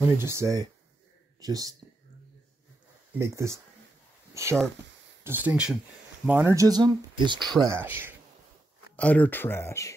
let me just say, just make this sharp distinction. Monergism is trash. Utter trash.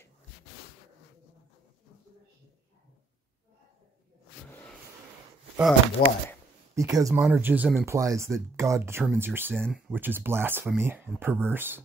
Uh, why? Because monergism implies that God determines your sin, which is blasphemy and perverse.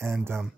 And um,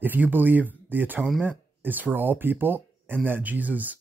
if you believe the atonement is for all people and that Jesus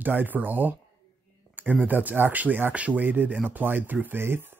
died for all, and that that's actually actuated and applied through faith,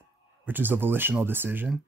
which is a volitional decision,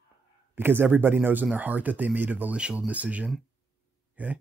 because everybody knows in their heart that they made a volitional decision. Okay?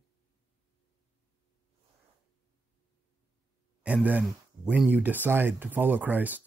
And then when you decide to follow Christ,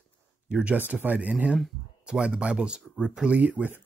you're justified in him. That's why the Bible's replete with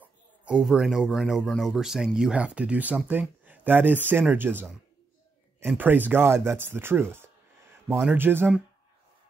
over and over and over and over saying you have to do something. That is synergism. And praise God, that's the truth. Monergism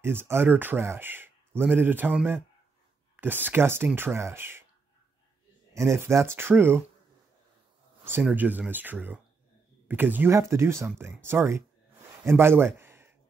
is utter trash. Limited atonement, disgusting trash. And if that's true, synergism is true. Because you have to do something. Sorry. And by the way,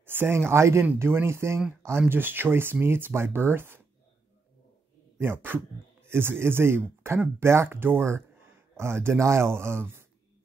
saying I didn't do anything, I'm just choice meats by birth, you know, is is a kind of backdoor uh, denial of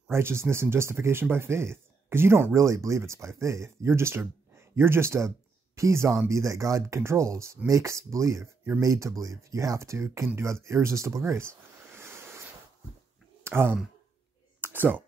righteousness and justification by faith. Because you don't really believe it's by faith. You're just a you're just a P zombie that God controls, makes believe. You're made to believe. You have to, can do irresistible grace. Um, so,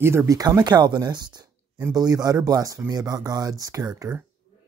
either become a Calvinist and believe utter blasphemy about God's character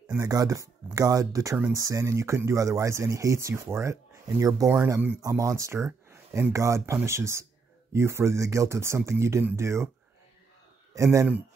and that God, God determines sin and you couldn't do otherwise and he hates you for it and you're born a, a monster and God punishes you for the guilt of something you didn't do. And then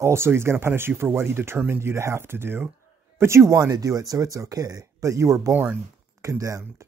also he's going to punish you for what he determined you to have to do. But you want to do it, so it's okay. But you were born condemned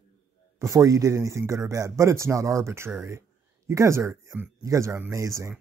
before you did anything good or bad. But it's not arbitrary. You guys are um, you guys are amazing.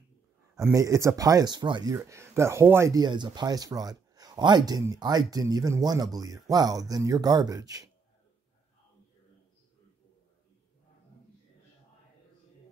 Ama it's a pious fraud. You're, that whole idea is a pious fraud. I didn't I didn't even want to believe. Wow, then you're garbage.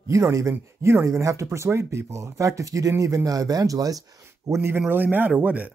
You don't even you don't even have to persuade people. In fact, if you didn't even uh, evangelize, wouldn't even really matter, would it?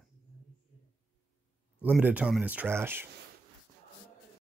Limited atonement is trash.